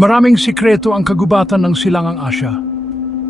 Maraming sikreto ang kagubatan ng silangang Asya.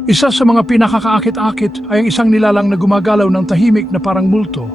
Isa sa mga pinakakaakit-akit ay ang isang nilalang na gumagalaw ng tahimik na parang multo.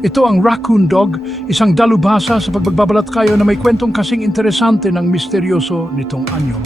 Ito ang raccoon dog, isang dalubhasa sa pagbabalat kayo na may kwentong kasing interesante ng misteryoso nitong anyo.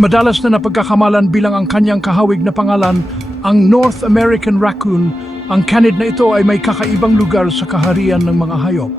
Madalas na napagkakamalan bilang ang kanyang kahawig na pangalan, ang North American raccoon, ang canid na ito ay may kakaibang lugar sa kaharian ng mga hayop.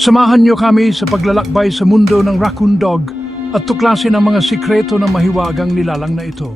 Samahan niyo kami sa paglalakbay sa mundo ng raccoon dog at tuklasin ang mga sikreto ng mahiwagang nilalang na ito.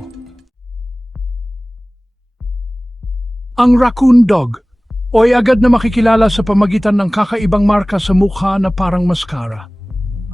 Ang raccoon dog o ay agad na makikilala sa pamagitan ng kakaibang marka sa mukha na parang maskara.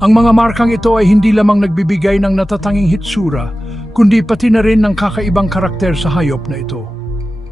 Ang mga markang ito ay hindi lamang nagbibigay ng natatanging hitsura, kundi pati na rin ng kakaibang karakter sa hayop na ito.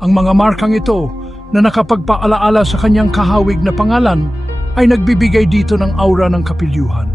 Ang mga markang ito na nakapagpaalaala sa kanyang kahawig na pangalan ay nagbibigay dito ng aura ng kapilyuhan.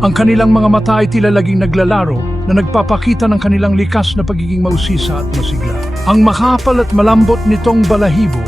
Ang kanilang mga mata ay tila laging naglalaro na nagpapakita ng kanilang likas na pagiging mausisa at masigla. Ang makapal at malambot nitong balahibo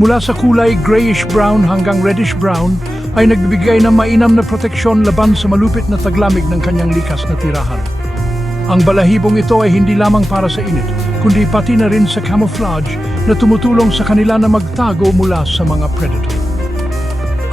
mula sa kulay grayish-brown hanggang reddish-brown ay nagbibigay ng mainam na proteksyon laban sa malupit na taglamig ng kanyang likas na tirahan. Ang balahibong ito ay hindi lamang para sa init, kundi pati na rin sa camouflage na tumutulong sa kanila na magtago mula sa mga predator.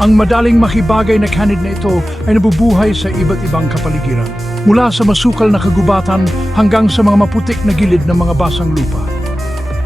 Ang madaling makibagay na canid na ito ay nabubuhay sa iba't ibang kapaligiran, mula sa masukal na kagubatan hanggang sa mga maputik na gilid ng mga basang lupa.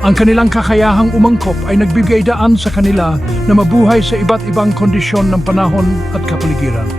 Ang kanilang kakayahang umangkop ay nagbibigay daan sa kanila na mabuhay sa iba't ibang kondisyon ng panahon at kapaligiran.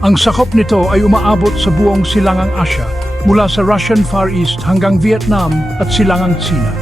Ang sakop nito ay umaabot sa buong silangang Asya, mula sa Russian Far East hanggang Vietnam at silangang China.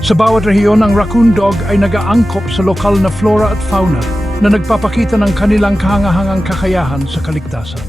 Sa bawat rehiyon, ang raccoon dog ay nagaangkop sa lokal na flora at fauna na nagpapakita ng kanilang kahangahangang kakayahan sa kaligtasan.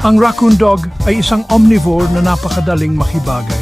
Ang raccoon dog ay isang omnivore na napakadaling makibagay.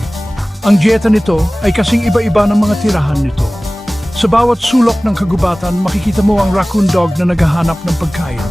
Ang dieta nito ay kasing iba-iba ng mga tirahan nito. Sa bawat sulok ng kagubatan, makikita mo ang raccoon dog na naghahanap ng pagkain.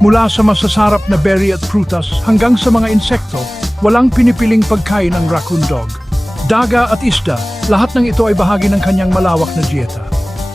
Mula sa masasarap na berry at prutas hanggang sa mga insekto, walang pinipiling pagkain ang raccoon dog. Daga at isda, lahat ng ito ay bahagi ng kanyang malawak na dieta.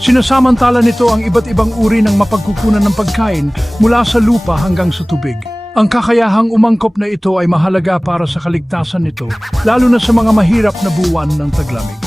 Sinasamantala nito ang iba't ibang uri ng mapagkukunan ng pagkain mula sa lupa hanggang sa tubig. Ang kakayahang umangkop na ito ay mahalaga para sa kaligtasan nito, lalo na sa mga mahirap na buwan ng taglamig.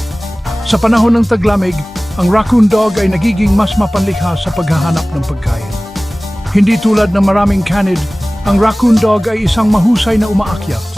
Sa panahon ng taglamig, ang raccoon dog ay nagiging mas mapanlikha sa paghahanap ng pagkain. Hindi tulad ng maraming canid, ang raccoon dog ay isang mahusay na umaakyat.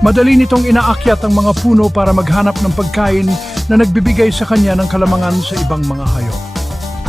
Madali nitong inaakyat ang mga puno para maghanap ng pagkain na nagbibigay sa kanya ng kalamangan sa ibang mga hayop.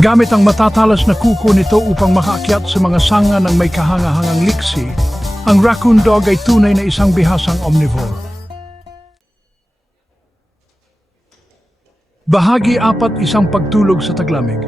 Gamit ang matatalas na kuko nito upang makaakyat sa mga sanga ng may kahangahangang liksi, ang raccoon dog ay tunay na isang bihasang omnivore. Bahagi apat isang pagtulog sa taglamig.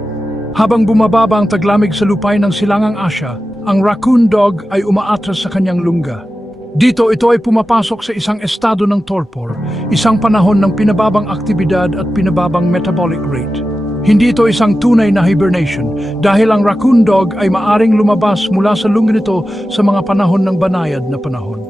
Habang bumababa ang taglamig sa lupay ng silangang Asya, ang raccoon dog ay umaatras sa kanyang lungga. Dito ito ay pumapasok sa isang estado ng torpor, isang panahon ng pinababang aktibidad at pinababang metabolic rate. Hindi ito isang tunay na hibernation dahil ang raccoon dog ay maaring lumabas mula sa lungga nito sa mga panahon ng banayad na panahon.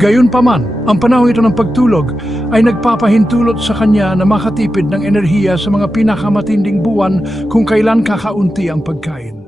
Gayunpaman, ang panahon ito ng pagtulog ay nagpapahintulot sa kanya na makatipid ng enerhiya sa mga pinakamatinding buwan kung kailan kakaunti ang pagkain.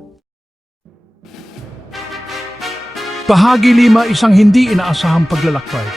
Bahagi lima isang hindi inaasahang paglalakbay.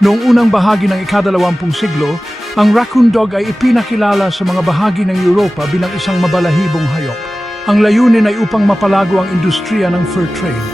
Noong unang bahagi ng ikadalawampung siglo, ang raccoon dog ay ipinakilala sa mga bahagi ng Europa bilang isang mabalahibong hayop. Ang layunin ay upang mapalago ang industriya ng fur trade.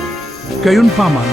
Gayunpaman,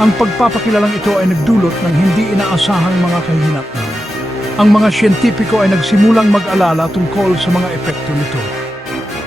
ang pagpapakilalang ito ay nagdulot ng hindi inaasahang mga kahinatnan. Ang mga siyentipiko ay nagsimulang mag-alala tungkol sa mga epekto nito.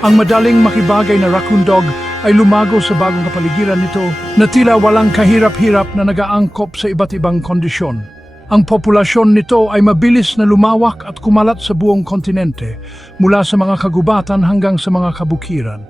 Ang madaling makibagay na raccoon dog ay lumago sa bagong kapaligiran nito na tila walang kahirap-hirap na nagaangkop sa iba't ibang kondisyon. Ang populasyon nito ay mabilis na lumawak at kumalat sa buong kontinente mula sa mga kagubatan hanggang sa mga kabukiran.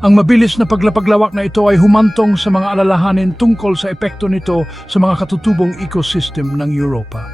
Ang mabilis na paglapaglawak na ito ay humantong sa mga alalahanin tungkol sa epekto nito sa mga katutubong ecosystem ng Europa.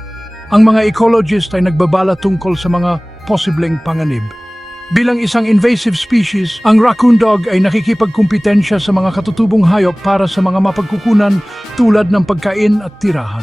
Ang mga ecologist ay nagbabala tungkol sa mga posibleng panganib. Bilang isang invasive species, ang raccoon dog ay nakikipagkumpetensya sa mga katutubong hayop para sa mga mapagkukunan tulad ng pagkain at tirahan.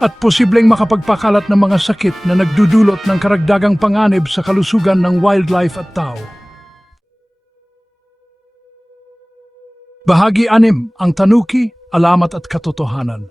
At posibleng makapagpakalat ng mga sakit na nagdudulot ng karagdagang panganib sa kalusugan ng wildlife at tao. Bahagi anim ang tanuki, alamat at katotohanan.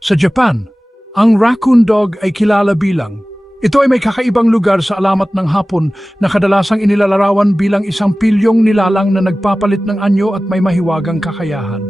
Sa Japan, ang raccoon dog ay kilala bilang ito ay may kakaibang lugar sa alamat ng hapon na kadalasang inilalarawan bilang isang pilyong nilalang na nagpapalit ng anyo at may mahiwagang kakayahan.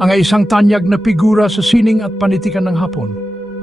Ang isang tanyag na figura sa sining at panitikan ng hapon.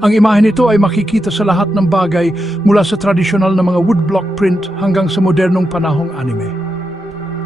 Ang imahe nito ay makikita sa lahat ng bagay mula sa tradisyonal na mga woodblock print hanggang sa modernong panahong anime.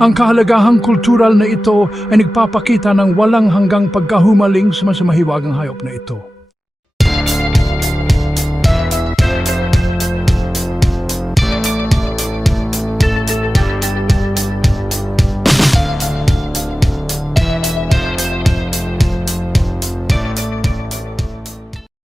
Ang kahalagahang kultural na ito ay nagpapakita ng walang hanggang pagkahumaling sa mas mahiwagang hayop na ito.